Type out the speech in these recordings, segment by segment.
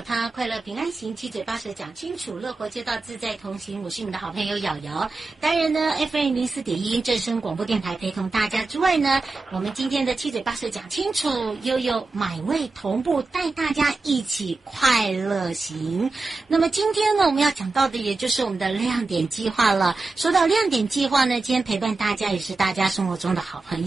他，快乐平安行，七嘴八舌讲清楚，乐活街道自在同行。我是你们的好朋友瑶瑶。当然呢，FM 零四点一正声广播电台陪同大家之外呢，我们今天的七嘴八舌讲清楚，悠悠买位同步带大家一起快乐行。那么今天呢，我们要讲到的也就是我们的亮点计划了。说到亮点计划呢，今天陪伴大家也是大家生活中的好朋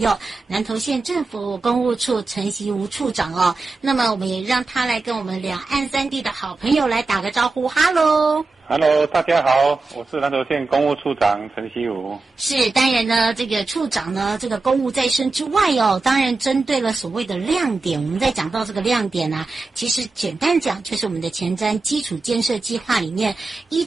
友，南投县政府公务处陈锡吾处长哦。那么我们也让他来跟我们聊。两岸三弟的好朋友来打个招呼，哈喽。Hello，大家好，我是南投县公务处长陈锡武。是，当然呢，这个处长呢，这个公务在身之外哦，当然针对了所谓的亮点，我们在讲到这个亮点呢、啊，其实简单讲就是我们的前瞻基础建设计划里面，依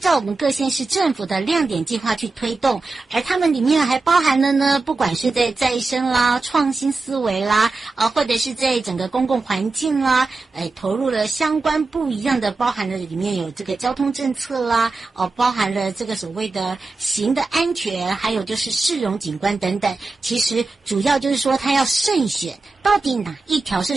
照我们各县市政府的亮点计划去推动，而他们里面还包含了呢，不管是在再生啦、创新思维啦，啊，或者是在整个公共环境啦，哎，投入了相关不一样的，包含了里面有这个交通政策。啊，哦，包含了这个所谓的行的安全，还有就是市容景观等等。其实主要就是说，他要慎选，到底哪一条是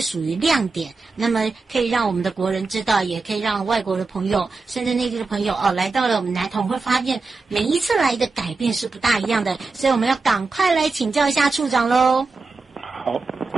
属于亮点，那么可以让我们的国人知道，也可以让外国的朋友，甚至内地的朋友哦，来到了我们南通，会发现每一次来的改变是不大一样的。所以我们要赶快来请教一下处长喽。好。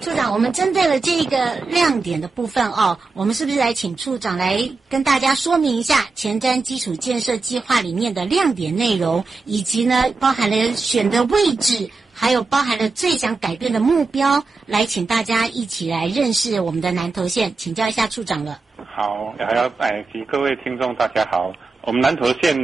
处长，我们针对了这个亮点的部分哦，我们是不是来请处长来跟大家说明一下前瞻基础建设计划里面的亮点内容，以及呢包含了选的位置，还有包含了最想改变的目标，来请大家一起来认识我们的南投县，请教一下处长了。好，还要哎，各位听众大家好，我们南投县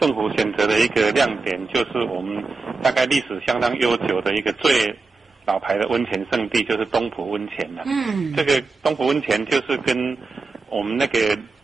政府选择的一个亮点，就是我们大概历史相当悠久的一个最。老牌的温泉圣地就是东浦温泉了。嗯，这个东浦温泉就是跟我们那个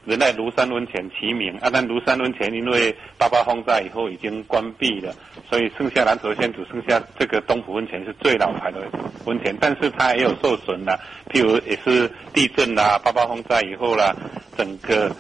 人在庐山温泉齐名啊。但庐山温泉因为八八风灾以后已经关闭了，所以剩下南投县只剩下这个东浦温泉是最老牌的温泉，但是它也有受损了，譬如也是地震啦、八八风灾以后啦，整个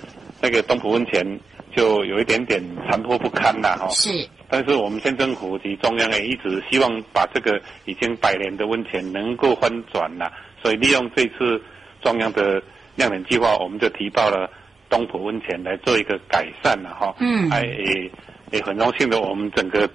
那个东浦温泉就有一点点残破不堪了哈。是。但是我们县政府及中央也一直希望把这个已经百年的温泉能够翻转了，所以利用这次中央的亮点计划，我们就提到了东浦温泉来做一个改善了哈。嗯，还也也很荣幸的，我们整个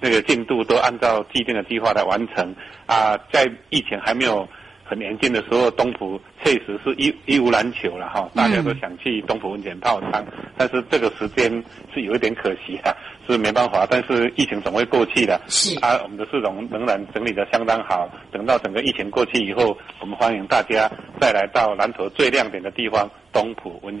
那个进度都按照既定的计划来完成啊，在疫情还没有很年轻的时候，东浦确实是一一无难求了哈，大家都想去东浦温泉泡汤，但是这个时间是有一点可惜啊。是没办法，但是疫情总会过去的。是啊，我们的市容仍然整理的相当好。等到整个疫情过去以后，我们欢迎大家再来到南投最亮点的地方东浦温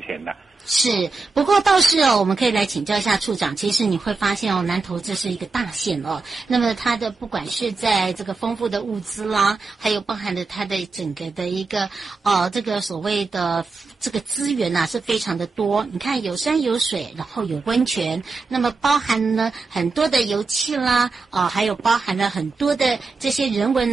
泉了。是，不过倒是哦，我们可以来请教一下处长。其实你会发现哦，南投这是一个大县哦。那么它的不管是在这个丰富的物资啦，还有包含了它的整个的一个呃这个所谓的这个资源呐、啊，是非常的多。你看有山有水，然后有温泉，那么包含呢很多的油气啦，啊、还有包含了很多的这些人文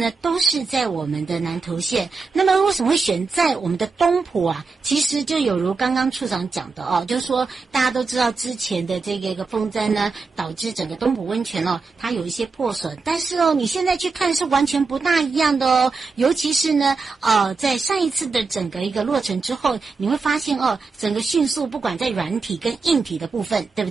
呢，都是在我们的南投县。那么为什么会选在我们的东埔啊？其实就有如刚刚处长讲。的哦，就是说大家都知道之前的这个一个风灾呢，导致整个东浦温泉哦，它有一些破损，但是哦，你现在去看是完全不大一样的哦，尤其是呢，呃，在上一次的整个一个落成之后，你会发现哦，整个迅速，不管在软体跟硬体的部分，对不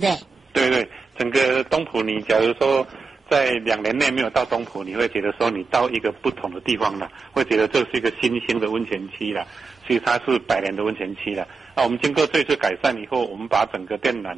对？对对，整个东浦，你假如说。在两年内没有到东浦，你会觉得说你到一个不同的地方了，会觉得这是一个新兴的温泉区了。其实它是百年的温泉区了。那我们经过这次改善以后，我们把整个电缆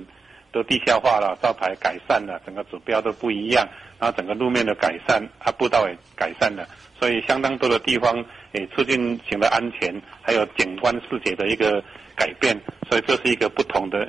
都地下化了，招牌改善了，整个指标都不一样，然后整个路面的改善，啊，步道也改善了，所以相当多的地方也促进行了安全，还有景观视觉的一个改变，所以这是一个不同的。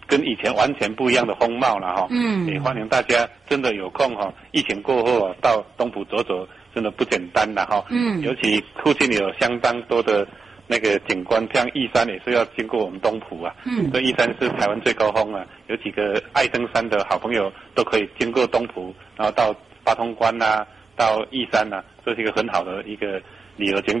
跟以前完全不一样的风貌了哈，嗯，也欢迎大家真的有空哈，疫情过后啊，到东埔走走，真的不简单了哈，嗯，尤其附近有相当多的那个景观，像义山也是要经过我们东埔啊，嗯，这义山是台湾最高峰啊，有几个爱登山的好朋友都可以经过东埔，然后到八通关呐、啊，到义山呐、啊，这是一个很好的一个旅游景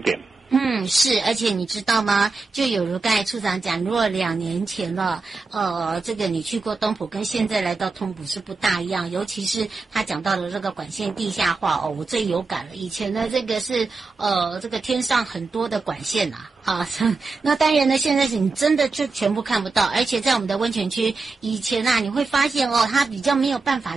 点。嗯，是，而且你知道吗？就有如刚才处长讲，如果两年前了，呃，这个你去过东浦，跟现在来到通浦是不大一样。尤其是他讲到的这个管线地下化哦，我最有感了。以前呢，这个是呃，这个天上很多的管线呐、啊，啊，那当然呢，现在是你真的就全部看不到。而且在我们的温泉区，以前啊，你会发现哦，它比较没有办法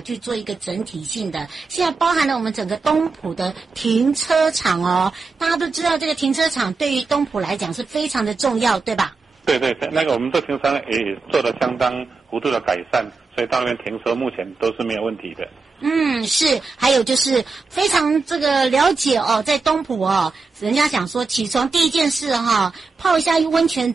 去做一个整体性的。现在包含了我们整个东浦的停车场哦，大家都知道这个停车。场对于东埔来讲是非常的重要，对吧？对对对，那个我们这停车也做了相当幅度的改善，所以到那边停车目前都是没有问题的。嗯，是，还有就是非常这个了解哦，在东埔哦，人家讲说起床第一件事哈、哦，泡一下温泉，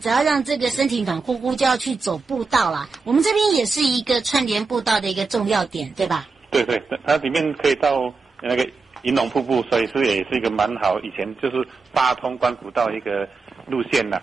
只要让这个身体暖乎乎，就要去走步道了。我们这边也是一个串联步道的一个重要点，对吧？对对，它里面可以到那个。银龙瀑布，所以是也是一个蛮好。以前就是八通关古道一个路线了，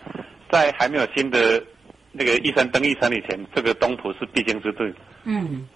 在还没有新的那个一山登一山以前，这个东埔是必经之地。嗯，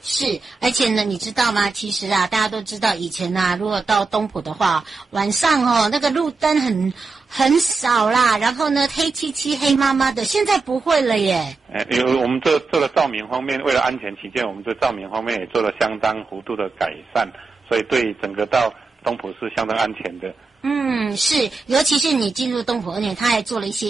是，而且呢，你知道吗？其实啊，大家都知道，以前啊，如果到东埔的话，晚上哦，那个路灯很很少啦，然后呢，黑漆漆、黑麻麻的。现在不会了耶。哎，因为我们这做了照明方面，为了安全起见，我们这照明方面也做了相当幅度的改善。所以对整个到东浦是相当安全的。嗯，是，尤其是你进入东埔，而且他还做了一些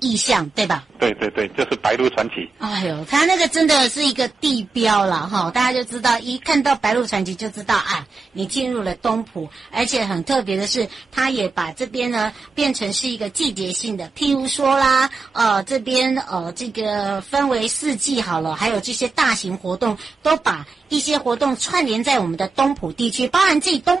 意象，对吧？对对对，就是白鹿传奇。哎呦，他那个真的是一个地标了哈，大家就知道，一看到白鹿传奇就知道啊，你进入了东埔。而且很特别的是，他也把这边呢变成是一个季节性的，譬如说啦，呃，这边呃这个分为四季好了，还有这些大型活动，都把一些活动串联在我们的东埔地区，包含自己东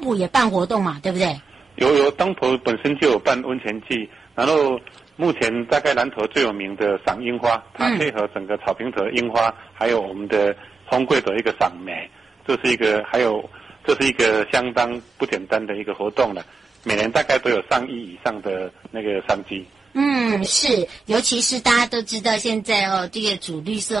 埔也办活动嘛，对不对？有有，东埔本身就有办温泉季，然后目前大概南投最有名的赏樱花，它配合整个草坪头樱花，还有我们的丰贵的一个赏梅，这是一个还有这是一个相当不简单的一个活动了，每年大概都有上亿以上的那个商机。嗯，是，尤其是大家都知道现在哦，这个主绿色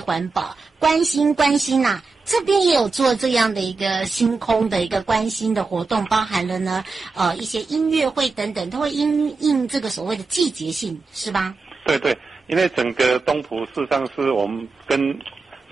环保，关心关心呐、啊，这边也有做这样的一个星空的一个关心的活动，包含了呢，呃，一些音乐会等等，都会因应这个所谓的季节性，是吧？对对，因为整个东埔事实上是我们跟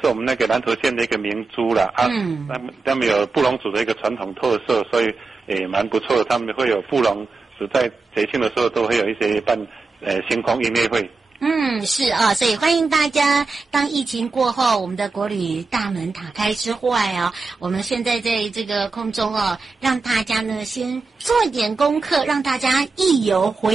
是我们那个南投县的一个明珠了啊，嗯，他们他们有布农族的一个传统特色，所以也蛮不错的，他们会有布农族在节庆的时候都会有一些办。呃，星空音乐会。嗯，是啊，所以欢迎大家。当疫情过后，我们的国旅大门打开之外啊，我们现在在这个空中哦，让大家呢先做一点功课，让大家一游回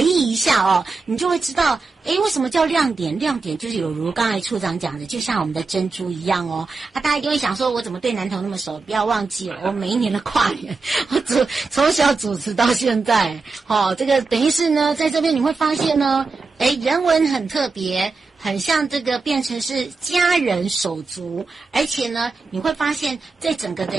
忆一下哦，你就会知道，哎，为什么叫亮点？亮点就是有如刚才处长讲的，就像我们的珍珠一样哦。啊，大家一定会想说，我怎么对南投那么熟？不要忘记了，我每一年的跨年，我主从小主持到现在，哦，这个等于是呢，在这边你会发现呢。哎，人文很特别，很像这个变成是家人手足，而且呢，你会发现在整个的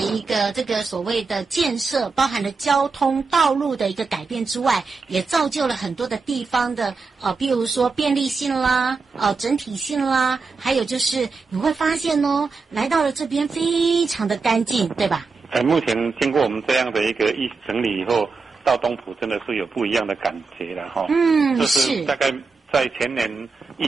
一个这个所谓的建设，包含了交通道路的一个改变之外，也造就了很多的地方的呃，比如说便利性啦，呃，整体性啦，还有就是你会发现哦，来到了这边非常的干净，对吧？呃，目前经过我们这样的一个一整理以后，到东埔真的是有不一样的感觉了哈。嗯，就是大概。在前年疫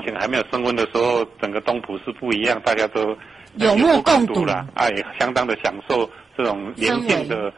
情还没有升温的时候，整个东浦是不一样，大家都有目共睹了，啊，也相当的享受这种宁静的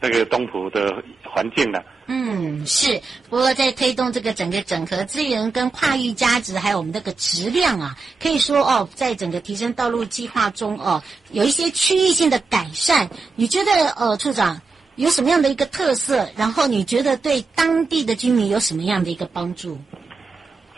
那个东浦的环境了。嗯，是。不过在推动这个整个整合资源跟跨域价值，还有我们这个质量啊，可以说哦，在整个提升道路计划中哦，有一些区域性的改善。你觉得呃，处长有什么样的一个特色？然后你觉得对当地的居民有什么样的一个帮助？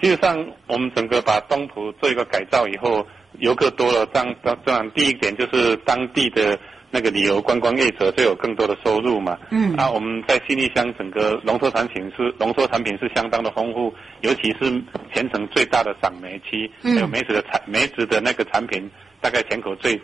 事实上，我们整个把东浦做一个改造以后，游客多了，这样这样第一点就是当地的。那个旅游观光业者就有更多的收入嘛。嗯。啊，我们在新义乡整个农特产品是农特产品是相当的丰富，尤其是全城最大的赏梅区，还有梅子的产梅子的那个产品，大概全口最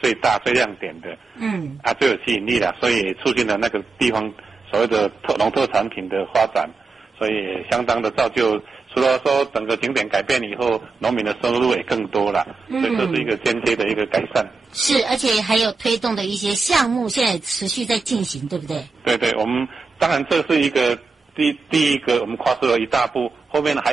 最大最亮点的。嗯。啊，最有吸引力了，所以促进了那个地方所谓的特农特产品的发展，所以相当的造就。除了说整个景点改变以后，农民的收入也更多了，所以这是一个间接的一个改善。是，而且还有推动的一些项目，现在持续在进行，对不对？对对，我们当然这是一个第第一个，我们跨出了一大步，后面还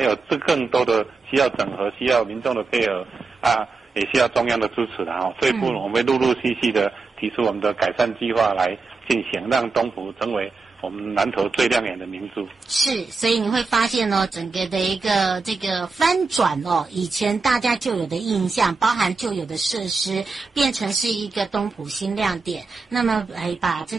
有这更多的需要整合，需要民众的配合啊，也需要中央的支持的啊。这一步我们会陆陆续续的提出我们的改善计划来进行，让东湖成为。我们南投最亮眼的明珠是，所以你会发现哦，整个的一个这个翻转哦，以前大家就有的印象，包含旧有的设施，变成是一个东埔新亮点。那么哎把这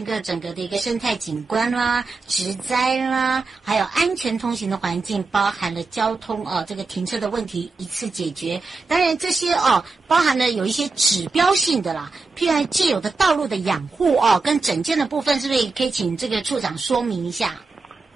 个整个的一个生态景观啦、植栽啦，还有安全通行的环境，包含了交通哦，这个停车的问题一次解决。当然这些哦，包含了有一些指标性的啦，譬如既有的道路的养护哦，跟整建的部分，是不是也可以请这个处长？说明一下，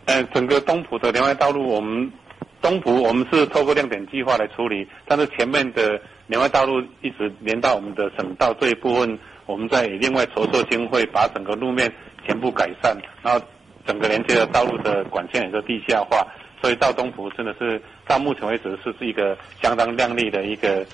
呃，整个东埔的连外道路，我们东埔我们是透过亮点计划来处理，但是前面的连外道路一直连到我们的省道这一部分，我们在另外筹措经费，把整个路面全部改善，然后整个连接的道路的管线也是地下化，所以到东埔真的是到目前为止是是一个相当亮丽的一个。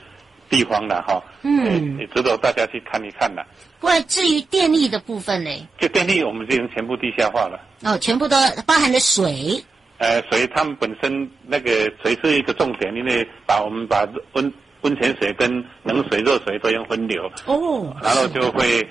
地方的哈，嗯，也值得大家去看一看的。不过至于电力的部分呢？就电力，我们已经全部地下化了。哦，全部都包含了水。呃，水，他们本身那个水是一个重点，因为把我们把温温泉水跟冷水、热水都用分流。哦。然后就会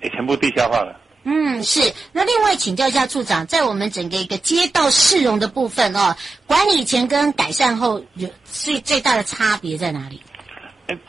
全部地下化了。嗯，是。那另外请教一下处长，在我们整个一个街道市容的部分哦，管理前跟改善后有最最大的差别在哪里？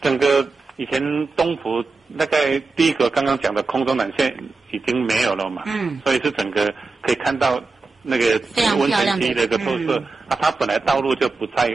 整个以前东湖大概第一个刚刚讲的空中缆线已经没有了嘛，嗯，所以是整个可以看到那个温泉区的一个特色。啊，它本来道路就不太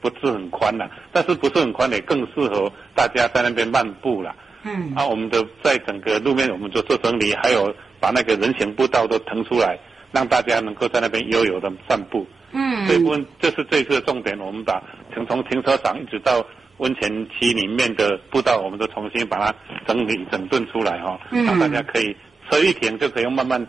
不是很宽了，但是不是很宽也更适合大家在那边漫步了。嗯，啊，我们的在整个路面我们就做整理，还有把那个人行步道都腾出来，让大家能够在那边悠游的散步。嗯，这部分这是这次的重点，我们把从从停车场一直到。温泉区里面的步道，我们都重新把它整理整顿出来哈，让大家可以车一停就可以用慢慢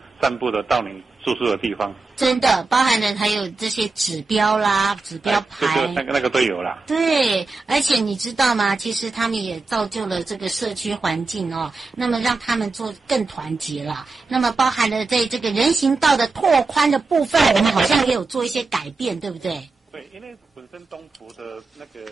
散步的到你住宿的地方。真的，包含了还有这些指标啦、指标牌，那个那个都有啦。对，而且你知道吗？其实他们也造就了这个社区环境哦，那么让他们做更团结了。那么包含了在这个人行道的拓宽的部分，我们好像也有做一些改变，对不对？对，因为本身东湖的那个。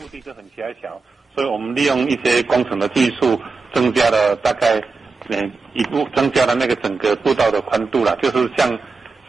腹地就很狭小，所以我们利用一些工程的技术，增加了大概，嗯，一步增加了那个整个步道的宽度了，就是像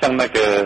像那个，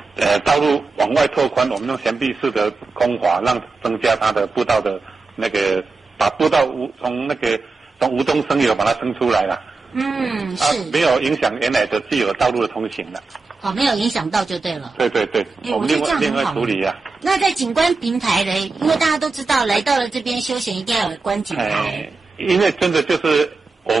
呃，道路往外拓宽，我们用悬臂式的空滑，让增加它的步道的那个，把步道无从那个从无中生有把它生出来了。嗯，是。啊，没有影响原来的既有道路的通行了。哦，没有影响到就对了。对对对，欸、我们另外另外处理呀、啊。那在景观平台呢？因为大家都知道，来到了这边休闲一定要有观景台、欸。因为真的就是我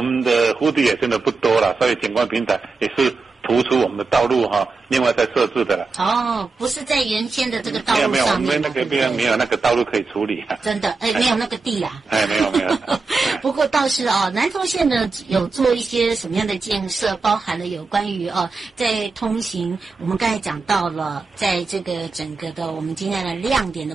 们的蝴蝶也真的不多了，所以景观平台也是。突出我们的道路哈，另外再设置的了。哦，不是在原先的这个道路上面。没有没有，我们那个边没有那个道路可以处理。真的，哎，没有那个地啊。哎，没有没有。不过倒是哦，南投县呢有做一些什么样的建设，包含了有关于哦，在通行，我们刚才讲到了，在这个整个的我们今天的亮点的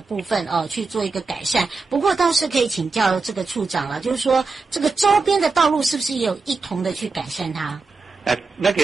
部分哦，去做一个改善。不过倒是可以请教这个处长了，就是说这个周边的道路是不是也有一同的去改善它？哎，那个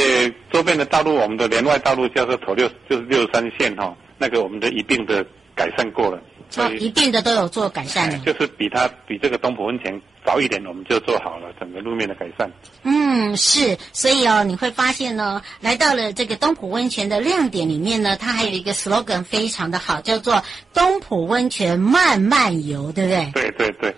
周边的道路，我们的连外道路叫做头六，就是六三线哈、哦，那个我们的一并的改善过了，所以一并的都有做改善了。就是比它比这个东浦温泉早一点，我们就做好了整个路面的改善。嗯，是，所以哦，你会发现呢，来到了这个东浦温泉的亮点里面呢，它还有一个 slogan 非常的好，叫做“东浦温泉慢慢游”，对不对？对对对。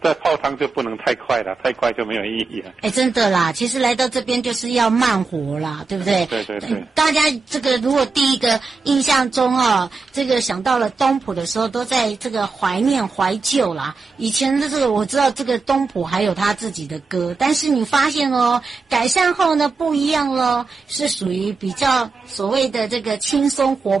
这泡汤就不能太快了，太快就没有意义了。哎，真的啦，其实来到这边就是要慢活啦，对不对？对对对。大家这个如果第一个印象中哦，这个想到了东浦的时候，都在这个怀念怀旧啦。以前的这个我知道这个东浦还有他自己的歌，但是你发现哦，改善后呢不一样喽，是属于比较所谓的这个轻松活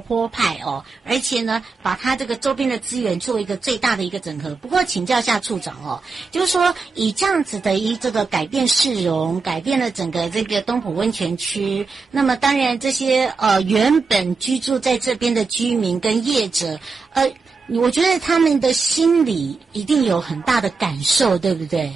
泼派哦，而且呢，把他这个周边的资源做一个最大的一个整合。不过请教一下处长哦。就是说，以这样子的一这个改变市容，改变了整个这个东浦温泉区。那么，当然这些呃原本居住在这边的居民跟业者，呃，我觉得他们的心里一定有很大的感受，对不对？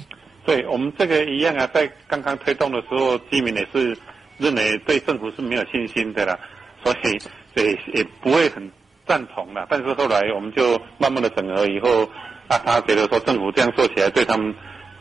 对，我们这个一样啊，在刚刚推动的时候，居民也是认为对政府是没有信心的啦，所以也也不会很赞同啦。但是后来我们就慢慢的整合以后。啊，他觉得说政府这样做起来对他们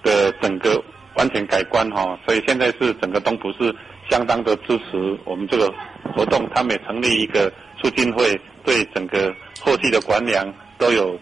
的整个完全改观哈，所以现在是整个东埔是相当的支持我们这个活动，他们也成立一个促进会，对整个后期的管粮都有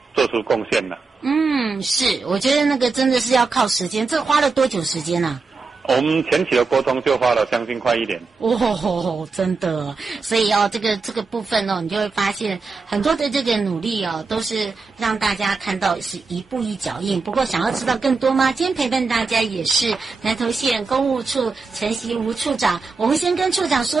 做出贡献了。嗯，是，我觉得那个真的是要靠时间，这花了多久时间呢？我们前期的沟通就花了将近快一年。哦，真的，所以哦，这个这个部分哦，你就会发现很多的这个努力哦，都是让大家看到是一步一脚印。不过，想要知道更多吗？今天陪伴大家也是南投县公务处陈习吴处长，我们先跟处长说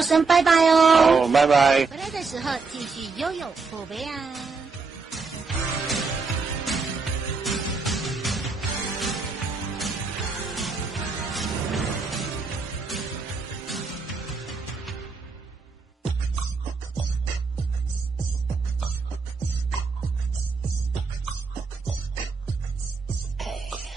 声拜拜哦。好，拜拜。回来的时候继续悠悠宝贝啊。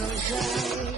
goes out.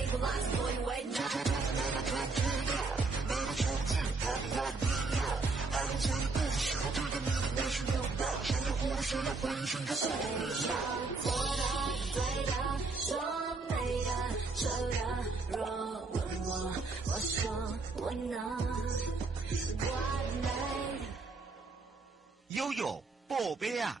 悠悠，宝贝啊！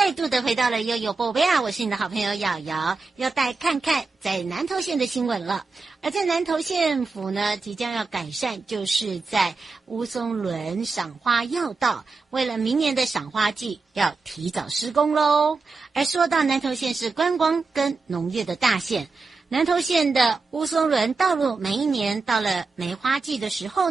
再度的回到了悠悠宝贝啊！我是你的好朋友瑶瑶，要带看看在南投县的新闻了。而在南投县府呢，即将要改善，就是在乌松仑赏花要道，为了明年的赏花季，要提早施工喽。而说到南投县是观光跟农业的大县。南投县的乌松仑道路，每一年到了梅花季的时候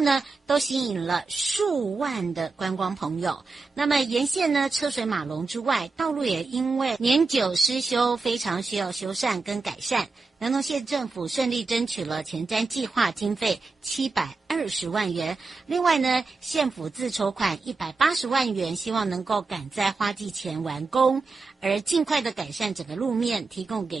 呢，都吸引了数万的观光朋友。那么沿线呢，车水马龙之外，道路也因为年久失修，非常需要修缮跟改善。南投县政府顺利争取了前瞻计划经费七百二十万元，另外呢，县府自筹款一百八十万元，希望能够赶在花季前完工，而尽快的改善整个路面，提供给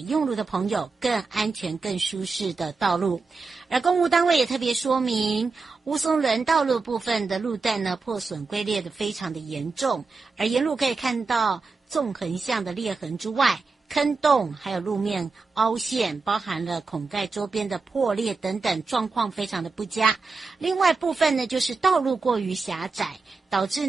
用路的朋友更安全、更舒适的道路。而公务单位也特别说明，乌松仑道路部分的路段呢，破损龟裂的非常的严重，而沿路可以看到纵横向的裂痕之外。坑洞，还有路面凹陷，包含了孔盖周边的破裂等等，状况非常的不佳。另外部分呢，就是道路过于狭窄，导致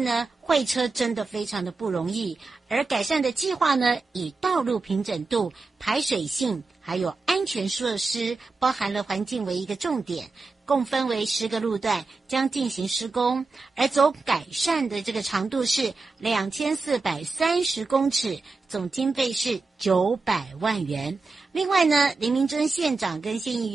呢会车真的非常的不容易。而改善的计划呢，以道路平整度、排水性，还有安全设施，包含了环境为一个重点。共分为十个路段，将进行施工，而走改善的这个长度是两千四百三十公尺，总经费是九百万元。另外呢，林明珍县长跟县议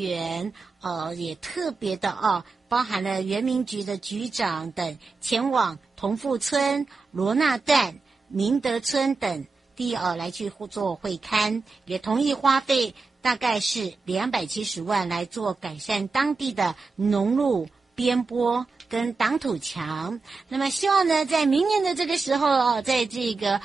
员，呃，也特别的哦，包含了原民局的局长等前往同富村、罗纳段、明德村等地哦，来去做会勘，也同意花费。大概是两百七十万来做改善当地的农路边坡跟挡土墙。那么希望呢，在明年的这个时候哦，在这个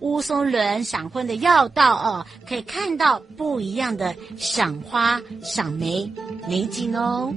乌松仑赏婚的要道哦，可以看到不一样的赏花赏梅美景哦。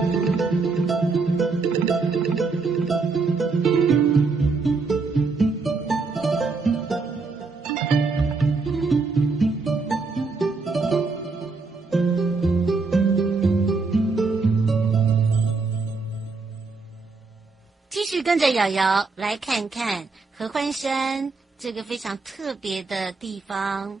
跟着瑶瑶来看看合欢山这个非常特别的地方，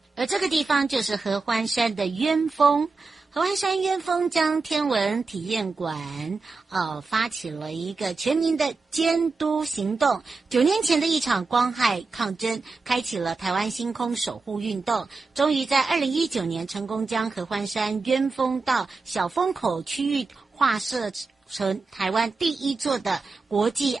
而这个地方就是合欢山的鸢峰。合欢山鸢峰将天文体验馆哦发起了一个全民的监督行动。九年前的一场光害抗争，开启了台湾星空守护运动，终于在二零一九年成功将合欢山鸢峰到小风口区域划设。成台湾第一座的国际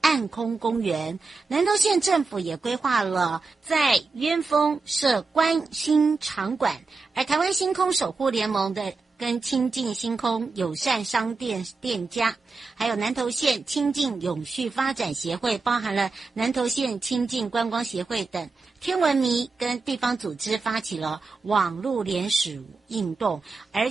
暗空公园，南投县政府也规划了在鸢峰设观星场馆，而台湾星空守护联盟的。跟清净星空友善商店店家，还有南投县清净永续发展协会，包含了南投县清净观光协会等天文迷跟地方组织发起了网络联署运动，而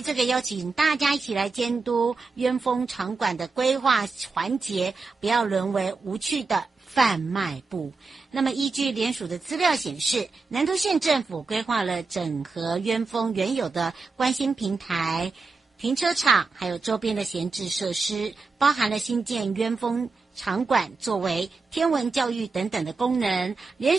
这个邀请大家一起来监督鸢峰场馆的规划环节，不要沦为无趣的。贩卖部。那么，依据联署的资料显示，南投县政府规划了整合鸢峰原有的观星平台、停车场，还有周边的闲置设施，包含了新建鸢峰。场馆作为天文教育等等的功能，联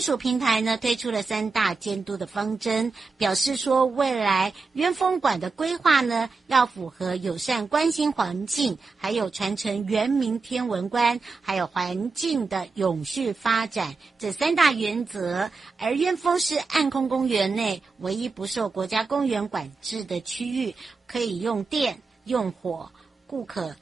署平台呢推出了三大监督的方针，表示说未来鸢峰馆的规划呢要符合友善关心环境，还有传承原民天文观，还有环境的永续发展这三大原则。而鸢峰是暗空公园内唯一不受国家公园管制的区域，可以用电、用火，顾客。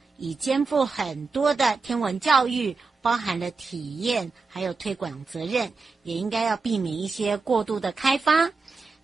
已肩负很多的天文教育，包含了体验，还有推广责任，也应该要避免一些过度的开发。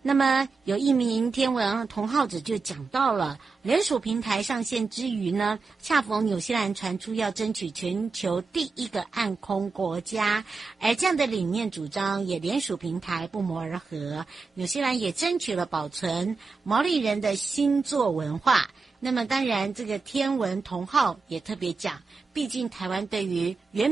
那么，有一名天文同好者就讲到了，联署平台上线之余呢，恰逢纽西兰传出要争取全球第一个暗空国家，而这样的理念主张也联署平台不谋而合。纽西兰也争取了保存毛利人的星座文化。那么当然，这个天文同号也特别讲，毕竟台湾对于原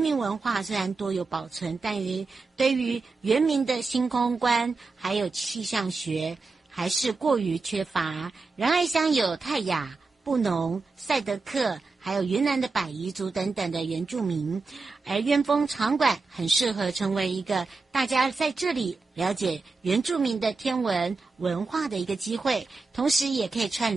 民文化虽然多有保存，但于对于原民的星空观还有气象学还是过于缺乏。然而乡有泰雅布农、赛德克，还有云南的百夷族等等的原住民。而鸢峰场馆很适合成为一个大家在这里了解原住民的天文文化的一个机会，同时也可以串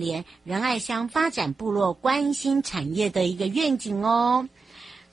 联仁爱乡发展部落关心产业的一个愿景哦。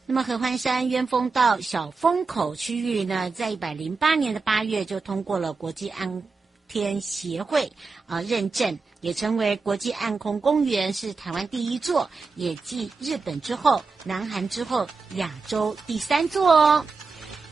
那么合欢山鸢峰到小风口区域呢，在一百零八年的八月就通过了国际安天协会啊认证，也成为国际暗空公园，是台湾第一座，也继日本之后、南韩之后，亚洲第三座哦。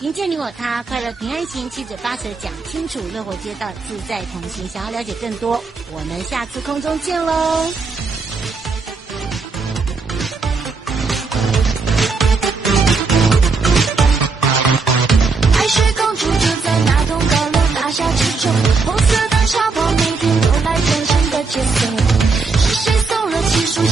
迎接你我他，快乐平安行，七嘴八舌讲清楚，乐活街道自在同行。想要了解更多，我们下次空中见喽。